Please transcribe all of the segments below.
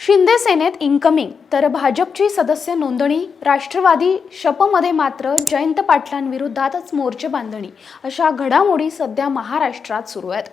शिंदे सेनेत इन्कमिंग तर भाजपची सदस्य नोंदणी राष्ट्रवादी शपमध्ये मात्र जयंत पाटलांविरोधातच मोर्चे बांधणी अशा घडामोडी सध्या महाराष्ट्रात सुरू आहेत.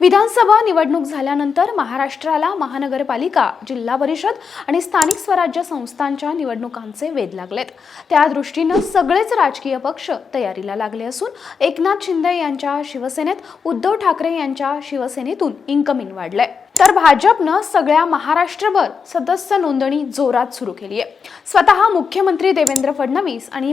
विधानसभा निवडणूक झाल्यानंतर महाराष्ट्राला महानगरपालिका जिल्हा परिषद आणि स्थानिक स्वराज्य संस्थांच्या निवडणुकांचे वेध लागलेत. त्या दृष्टीनं सगळेच राजकीय पक्ष तयारीला लागले असून एकनाथ शिंदे यांच्या शिवसेनेत उद्धव ठाकरे यांच्या शिवसेनेतून इन्कमिंग वाढलंय. तर भाजपनं सगळ्या महाराष्ट्रभर सदस्य नोंदणी जोरात सुरू केली आहे. स्वतः मुख्यमंत्री देवेंद्र फडणवीस आणि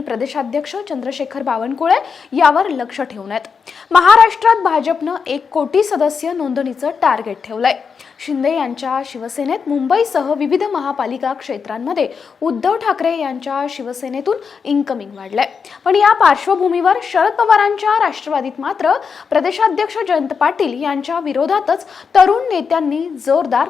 प्रदेशाध्यक्ष चंद्रशेखर बावनकुळे यावर लक्ष ठेवून आहेत. महाराष्ट्रात भाजपनं एक कोटी सदस्य नोंदणीचं टार्गेट ठेवलंय. शिंदे यांच्या शिवसेनेत मुंबईसह विविध महापालिका क्षेत्रांमध्ये उद्धव ठाकरे यांच्या शिवसेनेतून इन्कमिंग वाढलंय. पण या पार्श्वभूमीवर शरद पवारांच्या राष्ट्रवादीत मात्र प्रदेशाध्यक्ष जयंत पाटील यांच्या विरोधातच तरुण नेत्यांनी जोरदार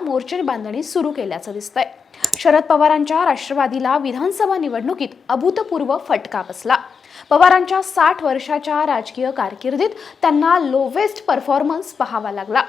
मोर्चे बांधणी सुरू केल्याचं दिसतंय. शरद पवारांच्या राष्ट्रवादीला विधानसभा निवडणुकीत अभूतपूर्व फटका बसला. पवारांच्या साठ वर्षाच्या राजकीय कारकिर्दीत त्यांना लोवेस्ट परफॉर्मन्स पाहावा लागला.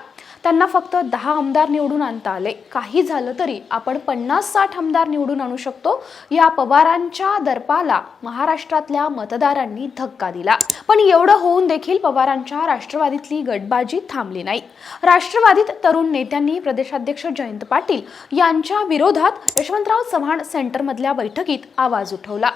त्यांना फक्त दहा आमदार निवडून आणता आले. काही झालं तरी आपण पन्नास साठ आमदार निवडून आणू शकतो. या पवारांच्या दर्पाला महाराष्ट्रातल्या मतदारांनी धक्का दिला. पण एवढं होऊन देखील पवारांच्या राष्ट्रवादीतली गटबाजी थांबली नाही. राष्ट्रवादीत तरुण नेत्यांनी प्रदेशाध्यक्ष जयंत पाटील यांच्या विरोधात यशवंतराव चव्हाण सेंटरमधल्या बैठकीत आवाज उठवला.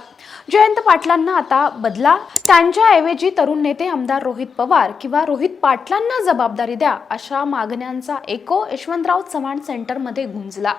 जयंत पाटलांना आता बदला. त्यांच्याऐवजी तरुण नेते आमदार रोहित पवार किंवा रोहित पाटलांना जबाबदारी द्या अशा मागण्यांचा एको यशवंतराव चव्हाण सेंटरमध्ये गुंजला.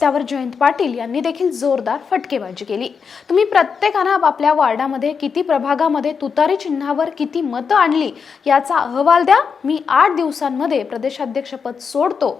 त्यावर जयंत पाटील यांनी देखील जोरदार फटकेबाजी केली. तुम्ही प्रत्येकानं आपापल्या वार्डामध्ये किती प्रभागामध्ये तुतारी चिन्ह चिन्हावर किती मतं आणली याचा अहवाल द्या. मी आठ दिवसांमध्ये प्रदेशाध्यक्षपद सोडतो.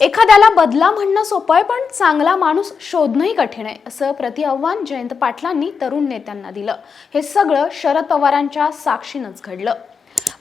एखाद्याला बदला म्हणणं सोपं आहे पण चांगला माणूस शोधणंही कठीण आहे असं प्रतिआव्हान जयंत पाटलांनी तरुण नेत्यांना दिलं. हे सगळं शरद पवारांच्या साक्षीनंच घडलं.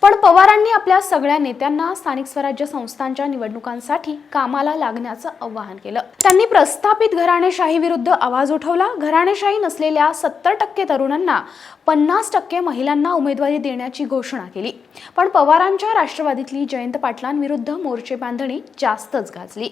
पण पवारांनी आपल्या सगळ्या नेत्यांना स्थानिक स्वराज्य संस्थांच्या निवडणुकांसाठी कामाला लागण्याचं आवाहन केलं. त्यांनी प्रस्थापित घराणेशाही विरुद्ध आवाज उठवला. घराणेशाही नसलेल्या सत्तर टक्के तरुणांना पन्नास टक्के महिलांना उमेदवारी देण्याची घोषणा केली. पण पवारांच्या राष्ट्रवादीतली जयंत पाटलांविरुद्ध मोर्चे बांधणी जास्तच गाजली.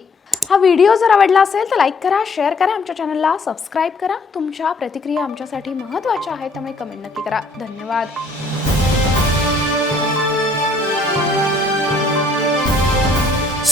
हा व्हिडिओ जर आवडला असेल तर लाईक करा शेअर करा आमच्या चॅनलला सबस्क्राईब करा. तुमच्या प्रतिक्रिया आमच्यासाठी महत्त्वाच्या आहेत त्यामुळे कमेंट नक्की करा. धन्यवाद.